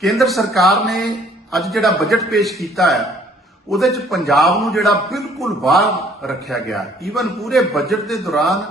ਕੇਂਦਰ ਸਰਕਾਰ ਨੇ ਅੱਜ ਜਿਹੜਾ ਬਜਟ ਪੇਸ਼ ਕੀਤਾ ਹੈ, ਉਹਦੇ ਚ ਪੰਜਾਬ ਨੂੰ ਜਿਹੜਾ ਬਿਲਕੁਲ ਬਾਹਰ ਰੱਖਿਆ ਗਿਆ ਈਵਨ ਪੂਰੇ ਬਜਟ ਦੇ ਦੌਰਾਨ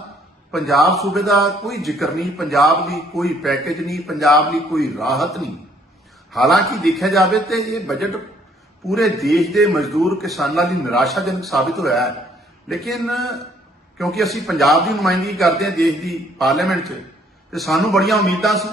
ਪੰਜਾਬ ਸੂਬੇ ਦਾ ਕੋਈ ਜ਼ਿਕਰ ਨਹੀਂ, ਪੰਜਾਬ ਲਈ ਕੋਈ ਪੈਕੇਜ ਨਹੀਂ, ਪੰਜਾਬ ਲਈ ਕੋਈ ਰਾਹਤ ਨਹੀਂ। ਹਾਲਾਂਕਿ ਦੇਖਿਆ ਜਾਵੇ ਤੇ ਇਹ ਬਜਟ ਪੂਰੇ ਦੇਸ਼ ਦੇ ਮਜ਼ਦੂਰ ਕਿਸਾਨਾਂ ਲਈ ਨਿਰਾਸ਼ਾਜਨਕ ਸਾਬਿਤ ਹੋਇਆ ਹੈ। ਲੇਕਿਨ ਕਿਉਂਕਿ ਅਸੀਂ ਪੰਜਾਬ ਦੀ ਨੁਮਾਇੰਦਗੀ ਕਰਦੇ ਹਾਂ, ਦੇਸ਼ ਦੀ ਪਾਰਲੀਮੈਂਟ 'ਚ, ਤੇ ਸਾਨੂੰ ਬੜੀਆਂ ਉਮੀਦਾਂ ਸੀ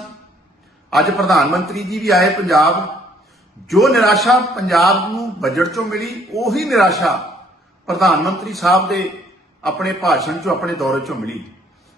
ਅੱਜ ਪ੍ਰਧਾਨ ਮੰਤਰੀ ਜੀ ਵੀ ਆਏ ਪੰਜਾਬ। ਜੋ ਨਿਰਾਸ਼ਾ ਪੰਜਾਬ ਨੂੰ ਬਜਟ 'ਚੋਂ ਮਿਲੀ, ਉਹੀ ਨਿਰਾਸ਼ਾ ਪ੍ਰਧਾਨ ਮੰਤਰੀ ਸਾਹਿਬ ਦੇ ਆਪਣੇ ਭਾਸ਼ਣ 'ਚੋਂ, ਆਪਣੇ ਦੌਰੇ 'ਚੋਂ ਮਿਲੀ।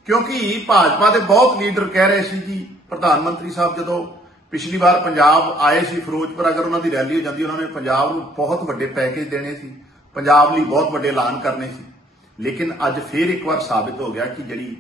ਕਿਉਂਕਿ ਭਾਜਪਾ ਦੇ ਬਹੁਤ ਲੀਡਰ ਕਹਿ ਰਹੇ ਸੀ ਜੀ, ਪ੍ਰਧਾਨ ਮੰਤਰੀ ਸਾਹਿਬ ਜਦੋਂ ਪਿਛਲੀ ਵਾਰ ਪੰਜਾਬ ਆਏ ਸੀ ਫਿਰੋਜ਼ਪੁਰ, ਅਗਰ ਉਹਨਾਂ ਦੀ ਰੈਲੀ ਹੋ ਜਾਂਦੀ, ਉਹਨਾਂ ਨੇ ਪੰਜਾਬ ਨੂੰ ਬਹੁਤ ਵੱਡੇ ਪੈਕੇਜ ਦੇਣੇ ਸੀ, ਪੰਜਾਬ ਲਈ ਬਹੁਤ ਵੱਡੇ ਐਲਾਨ ਕਰਨੇ ਸੀ। ਲੇਕਿਨ ਅੱਜ ਫੇਰ ਇੱਕ ਵਾਰ ਸਾਬਿਤ ਹੋ ਗਿਆ ਕਿ ਜਿਹੜੀ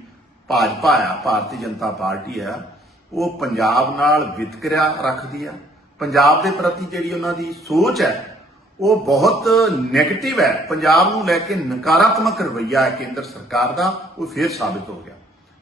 ਭਾਜਪਾ ਆ, ਭਾਰਤੀ ਜਨਤਾ ਪਾਰਟੀ ਆ ਉਹ ਪੰਜਾਬ ਨਾਲ ਵਿਤਕਰਿਆ ਰੱਖਦੀ ਆ। ਪੰਜਾਬ ਦੇ ਪ੍ਰਤੀ ਜਿਹੜੀ ਉਹਨਾਂ ਦੀ ਸੋਚ ਹੈ, ਉਹ ਬਹੁਤ ਨੈਗੇਟਿਵ ਹੈ। ਪੰਜਾਬ ਨੂੰ ਲੈ ਕੇ ਨਕਾਰਾਤਮਕ ਰਵਈਆ ਹੈ ਕੇਂਦਰ ਸਰਕਾਰ ਦਾ, ਉਹ ਫੇਰ ਸਾਬਿਤ ਹੋ ਗਿਆ।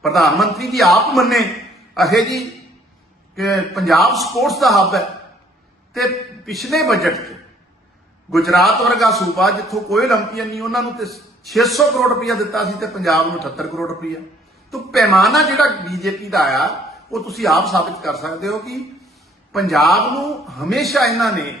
ਪ੍ਰਧਾਨ ਮੰਤਰੀ ਜੀ ਆਪ ਮੰਨੇ ਅਹੇ ਜੀ, ਕਿ ਪੰਜਾਬ ਸਪੋਰਟਸ ਦਾ ਹੱਬ ਹੈ। ਤੇ ਪਿਛਲੇ ਬਜਟ 'ਚ ਗੁਜਰਾਤ ਵਰਗਾ ਸੂਬਾ ਜਿੱਥੋਂ ਕੋਈ 올림픽ੀਅਨ ਨਹੀਂ, ਉਹਨਾਂ ਨੂੰ ਤੇ 600 ਕਰੋੜ ਰੁਪਇਆ ਦਿੱਤਾ ਸੀ ਤੇ ਪੰਜਾਬ ਨੂੰ 78 ਕਰੋੜ ਰੁਪਇਆ ਤੋਂ ਪੈਮਾਨਾ ਜਿਹੜਾ ਬੀਜੇਪੀ ਦਾ ਆਇਆ ਉਹ ਤੁਸੀਂ ਆਪ ਸਾਬਿਤ ਕਰ ਸਕਦੇ ਹੋ ਕਿ ਪੰਜਾਬ ਨੂੰ ਹਮੇਸ਼ਾ ਇਹਨਾਂ ਨੇ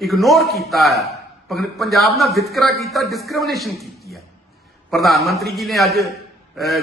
ਇਗਨੋਰ ਕੀਤਾ ਹੈ। ਪੰਗ- ਪੰਜਾਬ ਨਾਲ ਵਿਤਕਰਾ ਕੀਤਾ ਡਿਸਕ੍ਰਿਮੀਨੇਸ਼ਨ ਕੀਤੀ ਹੈ। ਪ੍ਰਧਾਨ ਮੰਤਰੀ ਜੀ ਨੇ ਅੱਜ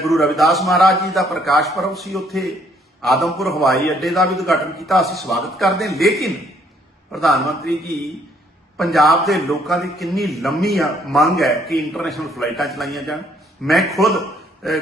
ਗੁਰੂ ਰਵਿਦਾਸ ਮਹਾਰਾਜ ਜੀ ਦਾ ਪ੍ਰਕਾਸ਼ ਪਰਵ ਸੀ ਉੱਥੇ। ਆਦਮਪੁਰ ਹਵਾਈ ਅੱਡੇ ਦਾ ਵੀ ਉਦਘਾਟਨ ਕੀਤਾ, ਅਸੀਂ ਸਵਾਗਤ ਕਰਦੇ ਹਾਂ। ਲੇਕਿਨ ਪ੍ਰਧਾਨ ਮੰਤਰੀ ਜੀ, ਪੰਜਾਬ ਦੇ ਲੋਕਾਂ ਦੀ ਕਿੰਨੀ ਲੰਮੀ ਮੰਗ ਹੈ ਕਿ ਇੰਟਰਨੈਸ਼ਨਲ ਫਲਾਈਟਾਂ ਚਲਾਈਆਂ ਜਾਣ। ਮੈਂ ਖੁਦ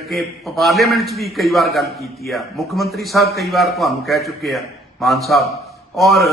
ਕਿ ਪਾਰਲੀਮੈਂਟ 'ਚ ਵੀ ਕਈ ਵਾਰ ਗੱਲ ਕੀਤੀ ਆ। ਮੁੱਖ ਮੰਤਰੀ ਸਾਹਿਬ ਕਈ ਵਾਰ ਤੁਹਾਨੂੰ ਕਹਿ ਚੁੱਕੇ ਆ, ਮਾਨ ਸਾਹਿਬ। ਔਰ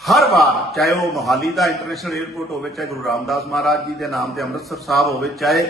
ਹਰ ਵਾਰ, ਚਾਹੇ ਉਹ ਮੋਹਾਲੀ ਦਾ ਇੰਟਰਨੈਸ਼ਨਲ 에ਅਰਪੋਰਟ ਹੋਵੇ, ਚਾਹੇ ਗੁਰੂ ਰਾਮਦਾਸ ਮਹਾਰਾਜ ਜੀ ਦੇ ਨਾਮ ਤੇ ਅੰਮ੍ਰਿਤਸਰ ਸਾਹਿਬ ਹੋਵੇ, ਚਾਹੇ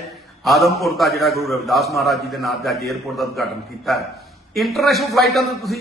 ਆਦਮਪੁਰ ਦਾ ਜਿਹੜਾ ਗੁਰੂ ਰਵਿਦਾਸ ਮਹਾਰਾਜ ਜੀ ਦੇ ਨਾਮ ਤੇ ਅੱਜ 에ਅਰਪੋਰਟ ਦਾ ਉਦਘਾਟਨ ਕੀਤਾ ਹੈ। ਇੰਟਰਨੈਸ਼ਨਲ ਫਲਾਈਟਾਂ ਤਾਂ ਤੁਸੀਂ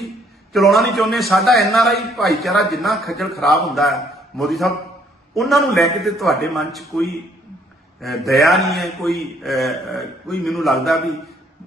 ਚਲਾਉਣਾ ਨਹੀਂ ਚਾਹੁੰਦੇ। ਸਾਡਾ ਐਨਆਰਆਈ ਭਾਈਚਾਰਾ ਜਿੰਨਾ ਖੱਜਲ ਖਰਾਬ ਹੁੰਦਾ ਹੈ, ਮੋਦੀ ਸਾਹਿਬ, ਉਹਨਾਂ ਨੂੰ ਲੈ ਕੇ ਤੇ ਤੁਹਾਡੇ ਮਨ 'ਚ ਕੋਈ ਦਇਆ ਨਹੀਂ ਹੈ, ਕੋਈ ਕੋਈ ਮੈਨੂੰ ਲੱਗਦਾ ਵੀ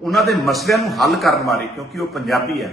ਉਹਨਾਂ ਦੇ ਮਸਲਿਆਂ ਨੂੰ ਹੱਲ ਕਰਨ ਬਾਰੇ, ਕਿਉਂਕਿ ਉਹ ਪੰਜਾਬੀ ਹੈ,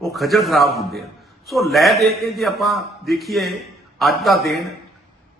ਉਹ ਖੱਜਲ ਖਰਾਬ ਹੁੰਦੇ ਆ। ਸੋ ਲੈ ਦੇ ਕੇ ਜੇ ਆਪਾਂ ਦੇਖੀਏ, ਅੱਜ ਦਾ ਦਿਨ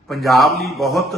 ਪੰਜਾਬ ਲਈ ਬਹੁਤ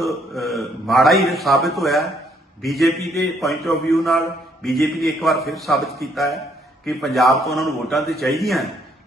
ਮਾੜਾ ਹੀ ਸਾਬਿਤ ਹੋਇਆ ਹੈ। ਬੀਜੇਪੀ ਦੇ ਪੁਆਇੰਟ ਆਫ View ਨਾਲ, ਬੀਜੇਪੀ ਨੇ ਇੱਕ ਵਾਰ ਫਿਰ ਸਾਬਿਤ ਕੀਤਾ ਹੈ ਕਿ ਪੰਜਾਬ ਤੋਂ ਉਹਨਾਂ ਨੂੰ ਵੋਟਾਂ ਤੇ ਚਾਹੀਦੀਆਂ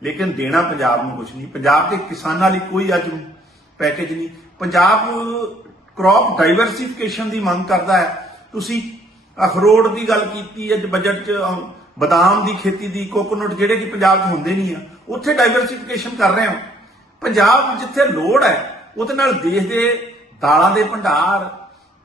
ਲੇਕਿਨ ਦੇਣਾ ਪੰਜਾਬ ਨੂੰ ਕੁਝ ਨਹੀਂ। ਪੰਜਾਬ ਦੇ ਕਿਸਾਨਾਂ ਲਈ ਕੋਈ ਅੱਜ ਪੈਕੇਜ ਨਹੀਂ। ਪੰਜਾਬ ਕ੍ਰੌਪ ਡਾਈਵਰਸਿਫਿਕੇਸ਼ਨ ਦੀ ਮੰਗ ਕਰਦਾ ਹੈ। ਤੁਸੀਂ ਅਖਰੋਟ ਦੀ ਗੱਲ ਕੀਤੀ ਅੱਜ ਬਜਟ 'ਚ ਬਦਾਮ ਦੀ ਖੇਤੀ ਦੀ ਕੋਕੋਨਟ ਜਿਹੜੇ ਕਿ ਪੰਜਾਬ 'ਚ ਹੁੰਦੇ ਨਹੀਂ ਆ, ਉੱਥੇ ਡਾਈਵਰਸਿਫਿਕੇਸ਼ਨ ਕਰ ਰਹੇ ਹਾਂ। ਪੰਜਾਬ ਜਿੱਥੇ ਲੋੜ ਹੈ, ਉਹਦੇ ਨਾਲ ਦੇਸ਼ ਦੇ ਦਾਲਾਂ ਦੇ ਭੰਡਾਰ,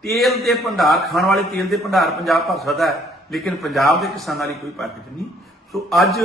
ਤੇਲ ਦੇ ਭੰਡਾਰ, ਖਾਣ ਵਾਲੇ ਤੇਲ ਦੇ ਭੰਡਾਰ ਪੰਜਾਬ ਭਰ ਸਕਦਾ ਹੈ, ਲੇਕਿਨ ਪੰਜਾਬ ਦੇ ਕਿਸਾਨਾਂ ਲਈ ਕੋਈ ਪੈਕੇਜ ਨਹੀਂ। ਸੋ ਅੱਜ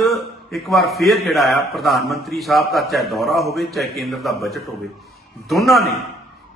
ਇੱਕ ਵਾਰ ਫੇਰ ਜਿਹੜਾ ਆ, ਪ੍ਰਧਾਨ ਮੰਤਰੀ ਸਾਹਿਬ ਦਾ ਚਾਹੇ ਦੌਰਾ ਹੋਵੇ, ਚਾਹੇ ਕੇਂਦਰ ਦਾ ਬਜਟ ਹੋਵੇ, ਦੋਨਾਂ ਨੇ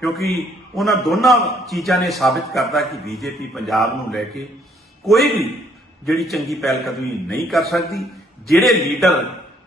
ਕਿਉਂਕਿ ਉਹਨਾਂ ਦੋਨਾਂ ਚੀਜ਼ਾਂ ਨੇ ਸਾਬਿਤ ਕਰਦਾ ਕਿ ਬੀਜੇਪੀ ਪੰਜਾਬ ਨੂੰ ਲੈ ਕੇ ਕੋਈ ਵੀ ਜਿਹੜੀ ਚੰਗੀ ਪਹਿਲ ਕਦਮੀ ਨਹੀਂ ਕਰ ਸਕਦੀ, ਜਿਹੜੇ ਲੀਡਰ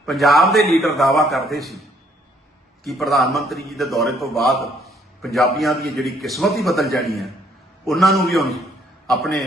ਪੰਜਾਬ ਦੇ ਲੀਡਰ ਦਾਵਾ ਕਰਦੇ ਸੀ ਕਿ ਪ੍ਰਧਾਨ ਮੰਤਰੀ ਜੀ ਦੇ ਦੌਰੇ ਤੋਂ ਬਾਅਦ ਪੰਜਾਬੀਆਂ ਦੀ ਜਿਹੜੀ ਕਿਸਮਤ ਹੀ ਬਦਲ ਜਾਣੀ ਹੈ, ਉਹਨਾਂ ਨੂੰ ਵੀ ਹੁਣ ਆਪਣੇ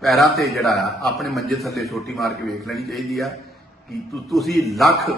ਪੈਰਾਂ ਤੇ ਜਿਹੜਾ ਆ, ਆਪਣੇ ਮੰਜੇ ਥੱਲੇ ਛੋਟੀ ਮਾਰ ਕੇ ਵੇਖ ਲੈਣੀ ਚਾਹੀਦੀ ਆ ਕਿ ਤੁਸੀਂ ਲੱਖ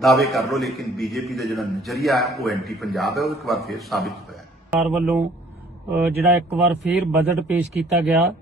ਦਾਅਵੇ ਕਰ ਲਓ, ਲੇਕਿਨ ਬੀਜੇਪੀ ਦਾ ਜਿਹੜਾ ਨਜ਼ਰੀਆ ਹੈ, ਉਹ ਐਂਟੀ ਪੰਜਾਬ ਹੈ, ਉਹ ਇੱਕ ਵਾਰ ਫੇਰ ਸਾਬਿਤ ਹੋਇਆ ਸਰਕਾਰ ਵੱਲੋਂ ਜਿਹੜਾ ਇੱਕ ਵਾਰ ਫੇਰ ਬਜਟ ਪੇਸ਼ ਕੀਤਾ ਗਿਆ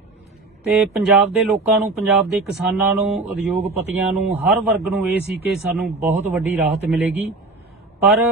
ਤੇ ਪੰਜਾਬ ਦੇ ਲੋਕਾਂ ਨੂੰ, ਪੰਜਾਬ ਦੇ ਕਿਸਾਨਾਂ ਨੂੰ, ਉਦਯੋਗਪਤੀਆਂ ਨੂੰ, ਹਰ ਵਰਗ ਨੂੰ ਇਹ ਸੀ ਕਿ ਸਾਨੂੰ ਬਹੁਤ ਵੱਡੀ ਰਾਹਤ ਮਿਲੇਗੀ। ਪਰ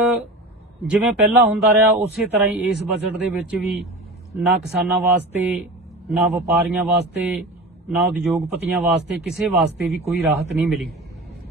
ਜਿਵੇਂ ਪਹਿਲਾਂ ਹੁੰਦਾ ਰਿਹਾ, ਉਸੇ ਤਰ੍ਹਾਂ ਹੀ ਇਸ ਬਜਟ ਦੇ ਵਿੱਚ ਵੀ ਨਾ ਕਿਸਾਨਾਂ ਵਾਸਤੇ, ਨਾ ਵਪਾਰੀਆਂ ਵਾਸਤੇ, ਨਾ ਉਦਯੋਗਪਤੀਆਂ ਵਾਸਤੇ, ਕਿਸੇ ਵਾਸਤੇ ਵੀ ਕੋਈ ਰਾਹਤ ਨਹੀਂ ਮਿਲੀ।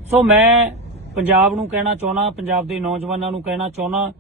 ਸੋ ਮੈਂ ਪੰਜਾਬ ਨੂੰ ਕਹਿਣਾ ਚਾਹਣਾ ਪੰਜਾਬ ਦੇ ਨੌਜਵਾਨਾਂ ਨੂੰ ਕਹਿਣਾ ਚਾਹਣਾ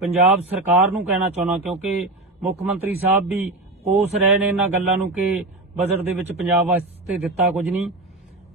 ਪੰਜਾਬ ਸਰਕਾਰ ਨੂੰ ਕਹਿਣਾ ਚਾਹਣਾ ਕਿਉਂਕਿ ਮੁੱਖ ਮੰਤਰੀ ਸਾਹਿਬ ਵੀ ਕੋਸ ਰਹੇ ਨੇ ਇਹਨਾਂ ਗੱਲਾਂ ਨੂੰ ਕਿ ਬਜਟ ਦੇ ਵਿੱਚ ਪੰਜਾਬ ਵਾਸਤੇ ਦਿੱਤਾ ਕੁਝ ਨਹੀਂ।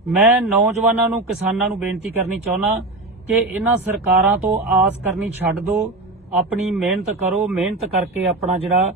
ਮੈਂ ਨੌਜਵਾਨਾਂ ਨੂੰ, ਕਿਸਾਨਾਂ ਨੂੰ ਬੇਨਤੀ ਕਰਨੀ ਚਾਹਣਾ ਕਿ ਇਹਨਾਂ ਸਰਕਾਰਾਂ ਤੋਂ ਆਸ ਕਰਨੀ ਛੱਡ ਦਿਓ, ਆਪਣੀ ਮਿਹਨਤ ਕਰੋ, ਮਿਹਨਤ ਕਰਕੇ ਆਪਣਾ ਜਿਹੜਾ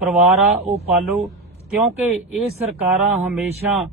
ਪਰਿਵਾਰ ਆ ਉਹ ਪਾਲੋ, ਕਿਉਂਕਿ ਇਹ ਸਰਕਾਰਾਂ ਹਮੇਸ਼ਾ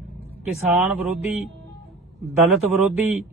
ਕਿਸਾਨ ਵਿਰੋਧੀ, ਦਲਿਤ ਵਿਰੋਧੀ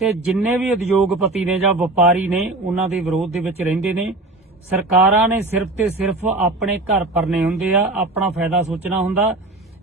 ਤੇ ਜਿੰਨੇ ਵੀ ਉਦਯੋਗਪਤੀ ਨੇ ਜਾਂ ਵਪਾਰੀ ਨੇ, ਉਹਨਾਂ ਦੇ ਵਿਰੋਧ ਦੇ ਵਿੱਚ ਰਹਿੰਦੇ ਨੇ। ਸਰਕਾਰਾਂ ਨੇ ਸਿਰਫ ਤੇ ਸਿਰਫ ਆਪਣੇ ਘਰ ਪਰਨੇ ਹੁੰਦੇ ਆ, ਆਪਣਾ ਫਾਇਦਾ ਸੋਚਣਾ ਹੁੰਦਾ।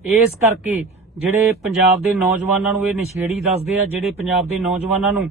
ਇਸ ਕਰਕੇ ਜਿਹੜੇ ਪੰਜਾਬ ਦੇ ਨੌਜਵਾਨਾਂ ਨੂੰ ਇਹ ਨਿਸ਼ੇੜੀ ਦੱਸਦੇ ਆ, ਜਿਹੜੇ ਪੰਜਾਬ ਦੇ ਨੌਜਵਾਨਾਂ ਨੂੰ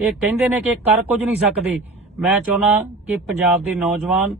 ਇਹ ਕਹਿੰਦੇ ਨੇ ਕਿ ਕਰ ਕੁਝ ਨਹੀਂ ਸਕਦੇ। ਮੈਂ ਚਾਹੁੰਦਾ ਕਿ ਪੰਜਾਬ ਦੇ ਨੌਜਵਾਨ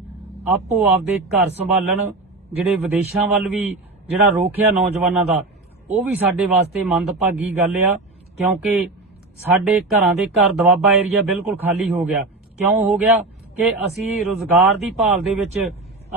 ਆਪੋ ਆਪਦੇ ਘਰ ਸੰਭਾਲਣ, ਜਿਹੜੇ ਵਿਦੇਸ਼ਾਂ ਵੱਲ ਵੀ ਜਿਹੜਾ ਰੋਕਿਆ ਨੌਜਵਾਨਾਂ ਦਾ, ਉਹ ਵੀ ਸਾਡੇ ਵਾਸਤੇ ਮੰਦਭਾਗੀ ਗੱਲ ਆ। ਕਿਉਂਕਿ ਸਾਡੇ ਘਰਾਂ ਦੇ ਘਰ ਦਵਾਬਾ ਏਰੀਆ ਬਿਲਕੁਲ ਖਾਲੀ ਹੋ ਗਿਆ। ਕਿਉਂ ਹੋ ਗਿਆ? ਕਿ ਅਸੀਂ ਰੋਜ਼ਗਾਰ ਦੀ ਭਾਲ ਦੇ ਵਿੱਚ,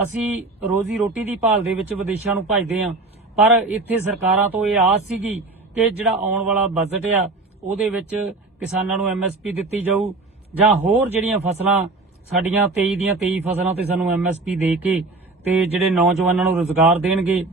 ਅਸੀਂ ਰੋਜ਼ੀ ਰੋਟੀ ਦੀ ਭਾਲ ਦੇ ਵਿੱਚ ਵਿਦੇਸ਼ਾਂ ਨੂੰ ਭਜਦੇ ਆਂ ਪਰ ਇੱਥੇ ਸਰਕਾਰਾਂ ਤੋਂ ਇਹ ਆਸ ਸੀਗੀ ਕਿ ਜਿਹੜਾ ਆਉਣ ਵਾਲਾ ਬਜਟ ਆ, ਉਹਦੇ ਵਿੱਚ ਕਿਸਾਨਾਂ ਨੂੰ ਐਮਐਸਪੀ ਦਿੱਤੀ ਜਾਊ। ਜਾਂ ਹੋਰ ਜਿਹੜੀਆਂ ਫਸਲਾਂ, ਸਾਡੀਆਂ 23 ਦੀਆਂ 23 ਫਸਲਾਂ ਤੇ ਸਾਨੂੰ ਐਮਐਸਪੀ ਦੇ ਕੇ ਤੇ ਜਿਹੜੇ ਨੌਜਵਾਨਾਂ ਨੂੰ ਰੋਜ਼ਗਾਰ ਦੇਣਗੇ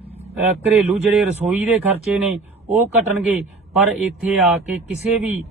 ਘਰੇਲੂ ਜਿਹੜੇ ਰਸੋਈ ਦੇ ਖਰਚੇ ਨੇ, ਉਹ ਘਟਣਗੇ। ਪਰ ਇੱਥੇ ਆ ਕੇ ਕਿਸੇ ਵੀ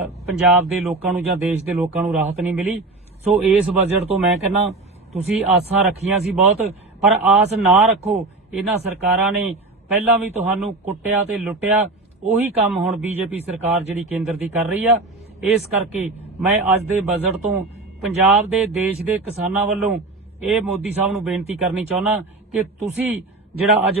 ਪੰਜਾਬ ਦੇ ਲੋਕਾਂ ਨੂੰ ਜਾਂ ਦੇਸ਼ ਦੇ ਲੋਕਾਂ ਨੂੰ ਰਾਹਤ ਨਹੀਂ ਮਿਲੀ। ਸੋ ਇਸ ਬਜਟ ਤੋਂ ਮੈਂ ਕਹਿੰਦਾ, ਤੁਸੀਂ ਆਸਾਂ ਰੱਖੀਆਂ ਸੀ ਬਹੁਤ, ਪਰ ਆਸ ਨਾ ਰੱਖੋ। ਇਹਨਾਂ ਸਰਕਾਰਾਂ ਨੇ ਪਹਿਲਾਂ ਵੀ ਤੁਹਾਨੂੰ ਕੁੱਟਿਆ ਤੇ ਲੁੱਟਿਆ। ਉਹੀ ਕੰਮ ਹੁਣ ਬੀਜੇਪੀ ਸਰਕਾਰ ਜਿਹੜੀ ਕੇਂਦਰ ਦੀ ਕਰ ਰਹੀ ਆ। ਇਸ ਕਰਕੇ ਮੈਂ ਅੱਜ ਦੇ ਬਜਟ ਤੋਂ ਪੰਜਾਬ ਦੇ, ਦੇਸ਼ ਦੇ ਕਿਸਾਨਾਂ ਵੱਲੋਂ ਇਹ ਮੋਦੀ ਸਾਹਿਬ ਨੂੰ ਬੇਨਤੀ ਕਰਨੀ ਚਾਹੁੰਦਾ ਕਿ ਤੁਸੀਂ ਜਿਹੜਾ ਅੱਜ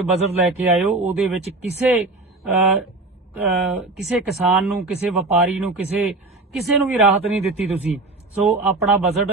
ਬਜਟ ਲੈ ਕੇ ਆਇਓ ਉਹਦੇ ਵਿੱਚ ਕਿਸੇ ਕਿਸੇ ਕਿਸਾਨ ਨੂੰ, ਕਿਸੇ ਵਪਾਰੀ ਨੂੰ, ਕਿਸੇ ਕਿਸੇ ਨੂੰ ਵੀ ਰਾਹਤ ਨਹੀਂ ਦਿੱਤੀ ਤੁਸੀਂ। ਸੋ ਆਪਣਾ ਬਜਟ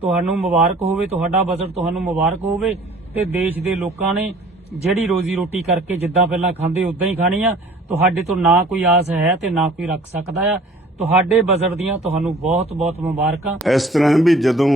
ਤੁਹਾਨੂੰ ਮੁਬਾਰਕ ਹੋਵੇ, ਤੁਹਾਡਾ ਬਜਟ ਤੁਹਾਨੂੰ ਮੁਬਾਰਕ ਹੋਵੇ ਤੇ ਦੇਸ਼ ਦੇ ਲੋਕਾਂ ਨੇ ਜਿਹੜੀ ਰੋਜ਼ੀ ਰੋਟੀ ਕਰਕੇ ਜਿੱਦਾਂ ਪਹਿਲਾਂ ਖਾਂਦੇ, ਉਦਾਂ ਹੀ ਖਾਣੀ ਆ। ਤੁਹਾਡੇ ਤੋਂ ਨਾ ਕੋਈ ਆਸ ਹੈ ਤੇ ਨਾ ਕੋਈ ਰੱਖ ਸਕਦਾ ਆ। ਤੁਹਾਡੇ ਬਜਟ ਦੀਆਂ ਤੁਹਾਨੂੰ ਬਹੁਤ ਬਹੁਤ ਮੁਬਾਰਕਾਂ। ਇਸ ਤਰ੍ਹਾਂ ਵੀ ਜਦੋਂ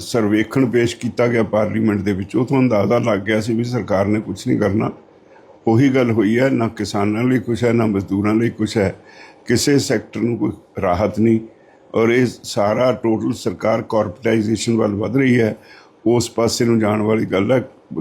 ਸਰਵੇਖਣ ਪੇਸ਼ ਕੀਤਾ ਗਿਆ ਪਾਰਲੀਮੈਂਟ ਦੇ ਵਿੱਚ, ਉਥੋਂ ਅੰਦਾਜ਼ਾ ਲੱਗ ਗਿਆ ਸੀ ਵੀ ਸਰਕਾਰ ਨੇ ਕੁਝ ਨਹੀਂ ਕਰਨਾ। ਉਹੀ ਗੱਲ ਹੋਈ ਹੈ, ਨਾ ਕਿਸਾਨਾਂ ਲਈ ਕੁਝ ਹੈ, ਨਾ ਮਜ਼ਦੂਰਾਂ ਲਈ ਕੁਝ ਹੈ। ਕਿਸੇ ਸੈਕਟਰ ਨੂੰ ਕੋਈ ਰਾਹਤ ਨਹੀਂ ਔਰ ਇਹ ਸਾਰਾ ਟੋਟਲ ਸਰਕਾਰ ਕਾਰਪੋਰੇਟਾਈਜੇਸ਼ਨ ਵੱਲ ਵਧ ਰਹੀ ਹੈ। ਉਸ ਪਾਸੇ ਨੂੰ ਜਾਣ ਵਾਲੀ ਗੱਲ ਹੈ,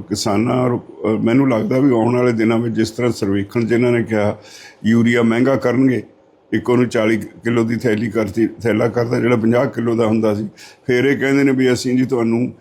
ਕਿਸਾਨਾਂ ਔਰ ਮੈਨੂੰ ਲੱਗਦਾ ਵੀ ਆਉਣ ਵਾਲੇ ਦਿਨਾਂ ਵਿੱਚ ਜਿਸ ਤਰ੍ਹਾਂ ਸਰਵੇਖਣ ਜਿਨ੍ਹਾਂ ਨੇ ਕਿਹਾ, ਯੂਰੀਆ ਮਹਿੰਗਾ ਕਰਨਗੇ, ਇੱਕ ਉਹਨੂੰ 40 ਕਿਲੋ ਦੀ ਥੈਲੀ ਕਰਤੀ, ਥੈਲਾ ਕਰਦਾ ਜਿਹੜਾ 50 ਕਿਲੋ ਦਾ ਹੁੰਦਾ ਸੀ, ਫਿਰ ਇਹ ਕਹਿੰਦੇ ਨੇ ਵੀ ਅਸੀਂ ਜੀ ਤੁਹਾਨੂੰ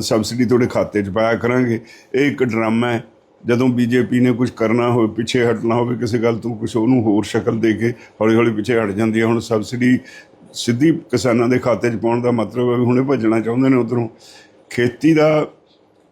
ਸਬਸਿਡੀ ਤੁਹਾਡੇ ਖਾਤੇ 'ਚ ਪਾਇਆ ਕਰਾਂਗੇ। ਇਹ ਇੱਕ ਡਰਾਮਾ ਹੈ ਜਦੋਂ ਬੀਜੇਪੀ ਨੇ ਕੁਝ ਕਰਨਾ ਹੋਵੇ, ਪਿੱਛੇ ਹਟਣਾ ਹੋਵੇ ਕਿਸੇ ਗੱਲ ਤੋਂ ਕੁਝ ਉਹਨੂੰ ਹੋਰ ਸ਼ਕਲ ਦੇ ਕੇ ਹੌਲੀ ਹੌਲੀ ਪਿੱਛੇ ਹਟ ਜਾਂਦੀ ਹੈ। ਹੁਣ ਸਬਸਿਡੀ ਸਿੱਧੀ ਕਿਸਾਨਾਂ ਦੇ ਖਾਤੇ 'ਚ ਪਾਉਣ ਦਾ ਮਤਲਬ ਹੈ ਵੀ ਹੁਣੇ ਭੱਜਣਾ ਚਾਹੁੰਦੇ ਨੇ ਉਧਰੋਂ। ਖੇਤੀ ਦਾ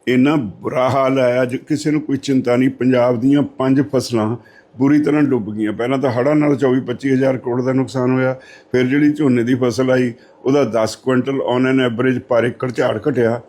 ਇੰਨਾ ਬੁਰਾ ਹਾਲ ਆਇਆ, ਜੇ ਕਿਸੇ ਨੂੰ ਕੋਈ ਚਿੰਤਾ ਨਹੀਂ, ਪੰਜਾਬ ਦੀਆਂ ਪੰਜ ਫਸਲਾਂ ਬੁਰੀ ਤਰ੍ਹਾਂ ਡੁੱਬ ਗਈਆਂ। ਪਹਿਲਾਂ ਤਾਂ ਹੜ੍ਹਾਂ ਨਾਲ 24 25 ਹਜ਼ਾਰ ਕਰੋੜ ਦਾ ਨੁਕਸਾਨ ਹੋਇਆ, ਫਿਰ ਜਿਹੜੀ ਝੋਨੇ ਦੀ ਫਸਲ ਆਈ, ਉਹਦਾ 10 ਕੁਇੰਟਲ ਔਨ ਐਨ ਐਵਰੇਜ ਪਰ ਏਕੜ ਝਾੜ ਘਟਿਆ।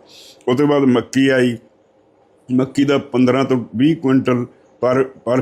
ਉਹ ਤੋਂ ਬਾਅਦ ਮੱਕੀ ਆਈ ਮੱਕੀ ਦਾ 15 ਤੋਂ 20 ਕੁਇੰਟਲ ਪਰ ਪਰ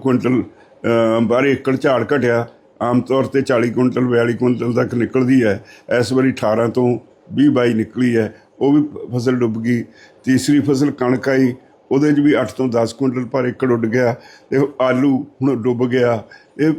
ਕੁਇੰਟਲ ਅਹ, ਏਕੜ ਝਾੜ ਘਟਿਆ। ਆਮ ਤੌਰ ਤੇ 40 ਕੁਇੰਟਲ 42 ਕੁਇੰਟਲ ਤੱਕ ਨਿਕਲਦੀ ਹੈ। ਇਸ ਵਾਰੀ 18 ਤੋਂ 20 22 ਨਿਕਲੀ ਹੈ। ਉਹ ਵੀ ਫਸਲ ਡੁੱਬ ਗਈ। ਤੀਸਰੀ ਫਸਲ ਕਣਕ ਆਈ। ਉਹਦੇ 'ਚ ਵੀ 8 ਤੋਂ 10 ਕੁਇੰਟਲ ਪਰ ਏਕੜ ਉੱਡ ਗਿਆ। ਤੇ ਆਲੂ ਹੁਣ ਡੁੱਬ ਗਿਆ। ਇਹ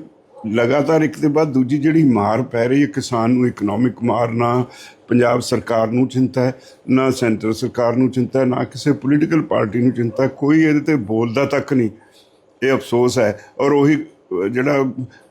ਲਗਾਤਾਰ ਇੱਕ ਦੇ ਬਾਅਦ ਦੂਜੀ ਜਿਹੜੀ ਮਾਰ ਪੈ ਰਹੀ ਹੈ, ਕਿਸਾਨ ਨੂੰ ਇਕਨੋਮਿਕ ਮਾਰ, ਨਾ ਪੰਜਾਬ ਸਰਕਾਰ ਨੂੰ ਚਿੰਤਾ ਹੈ, ਨਾ ਸੈਂਟਰ ਸਰਕਾਰ ਨੂੰ ਚਿੰਤਾ ਹੈ, ਨਾ ਕਿਸੇ ਪੋਲੀਟੀਕਲ ਪਾਰਟੀ ਨੂੰ ਚਿੰਤਾ ਕੋਈ ਇਹਦੇ ਤੇ ਬੋਲਦਾ ਤੱਕ ਨਹੀਂ। ਇਹ ਅਫਸੋਸ ਹੈ। ਔਰ ਉਹੀ ਜਿਹੜਾ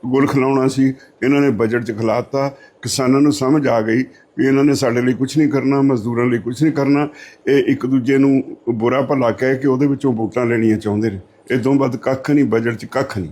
ਗੁਲ ਖਿਲਾਉਣਾ ਸੀ, ਇਹਨਾਂ ਨੇ ਬਜਟ 'ਚ ਖਿਲਾਤਾ। ਕਿਸਾਨਾਂ ਨੂੰ ਸਮਝ ਆ ਗਈ ਵੀ ਇਹਨਾਂ ਨੇ ਸਾਡੇ ਲਈ ਕੁਝ ਨਹੀਂ ਕਰਨਾ, ਮਜ਼ਦੂਰਾਂ ਲਈ ਕੁਝ ਨਹੀਂ ਕਰਨਾ। ਇਹ ਇੱਕ ਦੂਜੇ ਨੂੰ ਬੁਰਾ ਭਲਾ ਕਹਿ ਕੇ ਉਹਦੇ ਵਿੱਚੋਂ ਵੋਟਾਂ ਲੈਣੀਆਂ ਚਾਹੁੰਦੇ ਨੇ। ਇਹ ਤੋਂ ਵੱਧ ਕੱਖ ਨਹੀਂ ਬਜਟ 'ਚ ਕੱਖ ਨਹੀਂ।